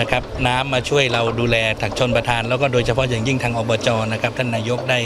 นะครับน้ำมาช่วยเราดูแลถักชนประทาน แล้วก็โดยเฉพาะอย่างยิ่งทางอบจนะครับท่านนายกได้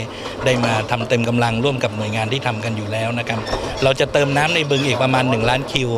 ได้มาทำเต็มกำลังร่วมกับหน่วยงานที่ทำกันอยู่แล้วนะครับเราจะเติมน้ำในบึงอีกประมาณ 1 ล้านคิว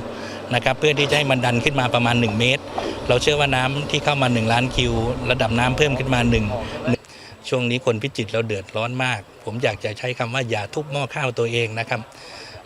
นะครับเพื่อที่จะให้มันดันขึ้นมาประมาณ 1 เมตร เราเชื่อว่าน้ำที่เข้ามา 1 ล้านคิว ระดับน้ำเพิ่มขึ้นมา1ช่วงนี้คนพิจิตรเราเดือดร้อนมาก ผมอยากจะใช้คำว่าอย่าทุบหม้อข้าวตัวเองนะครับ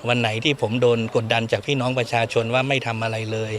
วันไหนที่ผมโดนกดดันจากพี่น้องประชาชนว่าไม่ทำอะไรเลย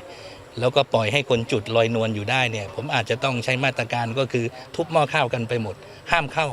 แล้วก็ปล่อยให้คนจุดลอยนวลอยู่ได้เนี่ยผมอาจจะต้องใช้มาตรการก็คือทุบหม้อข้าวกันไปหมด ห้ามเข้า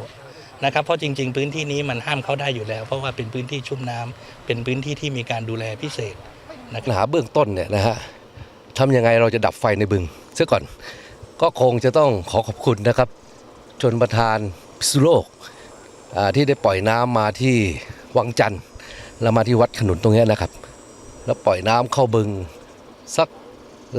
นะครับเพราะจริง ๆ พื้นที่นี้มันห้ามเข้าได้อยู่แล้ว เพราะว่าเป็นพื้นที่ชุ่มน้ำเป็นพื้นที่ที่มีการดูแลพิเศษปัญหาเบื้องต้นเนี่ยนะฮะทำยังไงเราจะดับไฟในบึงเสียก่อน ก็คงจะต้องขอขอบคุณนะครับ ชนประธานพิษณุโลกที่ได้ปล่อยน้ำมาที่วังจันทร์แล้วมาที่วัดขนุนตรงนี้นะครับ แล้วปล่อยน้ำเข้าบึงสัก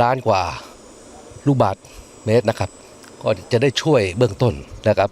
ล้านกว่าลูกบาทเมตรนะครับ ก็จะได้ช่วยเบื้องต้นนะครับ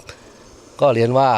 ก็เรียนว่า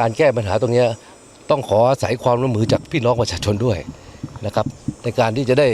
การแก้ปัญหาตรงนี้ต้องขออาศัยความร่วมมือจากพี่น้องประชาชนด้วยนะครับ ในการที่จะได้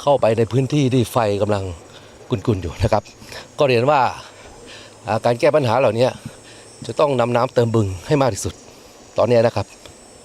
เข้าไปในพื้นที่ที่ไฟกำลังกุนๆอยู่นะครับ ก็เรียนว่าอ่าการแก้ปัญหาเหล่านี้จะต้องนำน้ำเติมบึงให้มากที่สุดตอนนี้นะครับ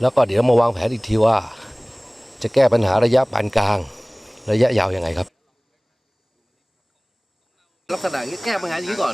แล้วก็เดี๋ยวมาวางแผนอีกทีว่า จะแก้ปัญหาระยะปานกลาง ระยะยาวยังไงครับ ลักษณะนี้แก้ปัญหาอย่างนี้ก่อน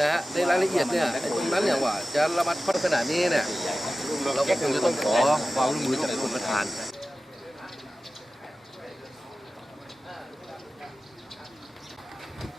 นะฮะในรายละเอียดเนี่ยไอ้ตรงนั้นเนี่ยว่าจะระมัดขนาดนี้เนี่ยเราก็คงจะต้องขอความร่วมมือจากกรมประธาน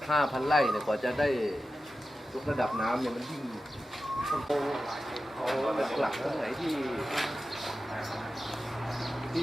ห้าพันไร่เนี่ยกว่าจะได้ยกระดับน้ำเนี่ยมันยิ่งต้องโตเอาหลักตรงไหนที่ ไ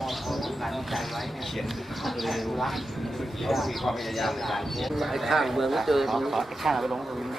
อ้ข้างเมืองก็เจอตรงนี้ข้างไปลงตรงนี้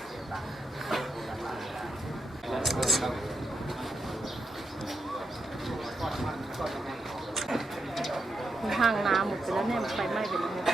ห้างน้ำหมดไปแล้วเนี่ยไฟไหม้ไปแล้วเนี่ย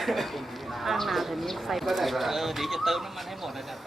ห้างน้ำแต่นี้ไฟเออเดี๋ยวจะเติมน้ำมันให้หมดนะครับ